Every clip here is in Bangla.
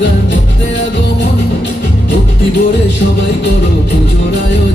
ভক্তের আগমন ভক্তি ভরে সবাই করো পুজোর আয়োজন।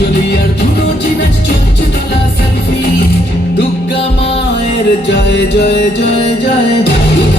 দলিয়ার ধুনো চিনাচ চলছে তোলা সেলফি দুর্গা মায়ের জয় জয় জয় জয়।